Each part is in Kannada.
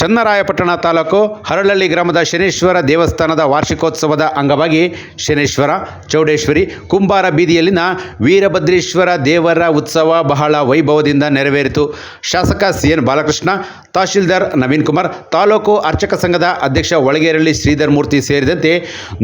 ಚನ್ನರಾಯಪಟ್ಟಣ ತಾಲೂಕು ಹರಳಳ್ಳಿ ಗ್ರಾಮದ ಶನೇಶ್ವರ ದೇವಸ್ಥಾನದ ವಾರ್ಷಿಕೋತ್ಸವದ ಅಂಗವಾಗಿ ಶನೇಶ್ವರ, ಚೌಡೇಶ್ವರಿ, ಕುಂಬಾರ ಬೀದಿಯಲ್ಲಿನ ವೀರಭದ್ರೇಶ್ವರ ದೇವರ ಉತ್ಸವ ಬಹಳ ವೈಭವದಿಂದ ನೆರವೇರಿತು. ಶಾಸಕ ಸಿ ಎನ್ ಬಾಲಕೃಷ್ಣ, ತಹಶೀಲ್ದಾರ್ ನವೀನ್ ಕುಮಾರ್, ತಾಲೂಕು ಅರ್ಚಕ ಸಂಘದ ಅಧ್ಯಕ್ಷ ಒಳಗೇರಳ್ಳಿ ಶ್ರೀಧರ್ ಮೂರ್ತಿ ಸೇರಿದಂತೆ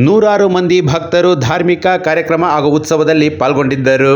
ನೂರಾರು ಮಂದಿ ಭಕ್ತರು ಧಾರ್ಮಿಕ ಕಾರ್ಯಕ್ರಮ ಹಾಗೂ ಉತ್ಸವದಲ್ಲಿ ಪಾಲ್ಗೊಂಡಿದ್ದರು.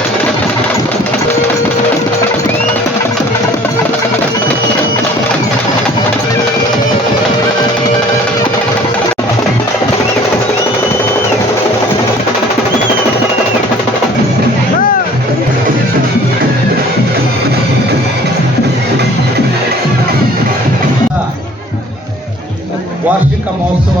ವಾರ್ಷಿಕ ಮಹೋತ್ಸವ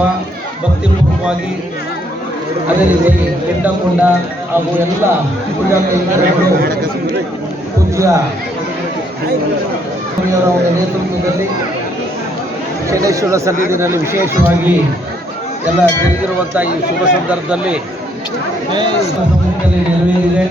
ಭಕ್ತಿಪೂರ್ವಕವಾಗಿ ಅದೇ ರೀತಿ ಹಾಗೂ ಎಲ್ಲ ಪೂಜಾ ಕೈಗಾರಿಕೆಗಳು ಪೂಜ್ಯ ನೇತೃತ್ವದಲ್ಲಿ ಶನೇಶ್ವರ ಸನ್ನಿಧಿನಲ್ಲಿ ವಿಶೇಷವಾಗಿ ಎಲ್ಲ ತಿಳಿದಿರುವಂಥ ಈ ಶುಭ ಸಂದರ್ಭದಲ್ಲಿ ನೆರವೇರಿದೆ.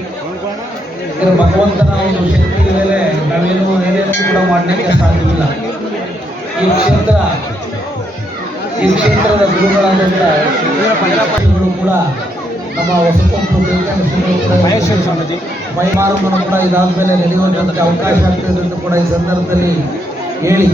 ಭಗವಂತನ ಒಂದು ಶಕ್ತಿಯ ಮೇಲೆ ನಾವೇನು ಏನೇನು ಕೂಡ ಮಾಡಲಿಕ್ಕೆ ಸಾಧ್ಯವಿಲ್ಲ. ಈ ಕ್ಷೇತ್ರ ಈ ಕ್ಷೇತ್ರದ ಗುರುಗಳಾದಂಥ ಶ್ರೀಗಳು ಕೂಡ ನಮ್ಮ ಮಹೇಶ್ವರ ಸ್ವಾಮೀಜಿ. ಮೈಮಾರಮ್ಮನ ಕೂಡ ಇದಾದ್ಮೇಲೆ ನಡೆಯುವಂಥ ಅವಕಾಶ ಆಗ್ತದೆ ಅಂತ ಕೂಡ ಈ ಸಂದರ್ಭದಲ್ಲಿ ಹೇಳಿ.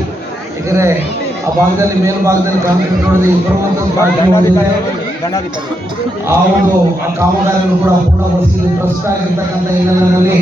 ಏಕೆಂದರೆ ಆ ಭಾಗದಲ್ಲಿ ಮೇಲ್ಭಾಗದಲ್ಲಿ ಕಾಂಕ್ರೀಟ್ ಬರುವಂಥದ್ದು ಆ ಒಂದು ಆ ಕಾಮಗಾರಿಯನ್ನು ಕೂಡ ಪೂರ್ಣಗೊಳಿಸಿ ಪ್ರಸ್ತುತ ಆಗಿರ್ತಕ್ಕಂಥ ಹಿನ್ನೆಲೆಯಲ್ಲಿ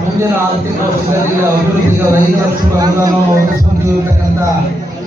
ಮುಂದಿನ ಆರ್ಥಿಕ ವರ್ಷದಲ್ಲಿ ಅಭಿವೃದ್ಧಿಗೆ ರೈತರ ಸುಖ ಅನುದಾನವನ್ನು ಒದಗಿಸುವಂತಿರ್ತಕ್ಕಂಥ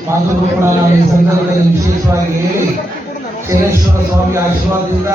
ಮಾತುಗಳು ಕೂಡ ನಾನು ಈ ಸಂದರ್ಭದಲ್ಲಿ ವಿಶೇಷವಾಗಿ ಹೇಳಿ, ಶನೇಶ್ವರ ಸ್ವಾಮಿ ಆಶೀರ್ವಾದದಿಂದ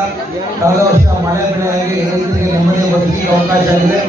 ಕಳೆದ ವರ್ಷ ಮಳೆ ಬೆಳೆಯಾಗಿ ರೈತರಿಗೆ ನೆಮ್ಮದಿ ಬದುಕಿಗೆ ಅವಕಾಶ ಆಗಿದೆ.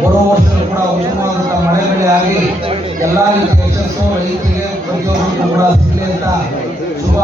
ಬರೋ ವರ್ಷ ಕೂಡ ಉತ್ತಮವಾದಂತಹ ಮಳೆ ಬೆಳೆ ಆಗಿ ಎಲ್ಲ ರೀತಿಯ ಯಶಸ್ಸು ರೈತರಿಗೆ ಕೂಡ ಸಿಗಲಿ ಅಂತ ಶುಭ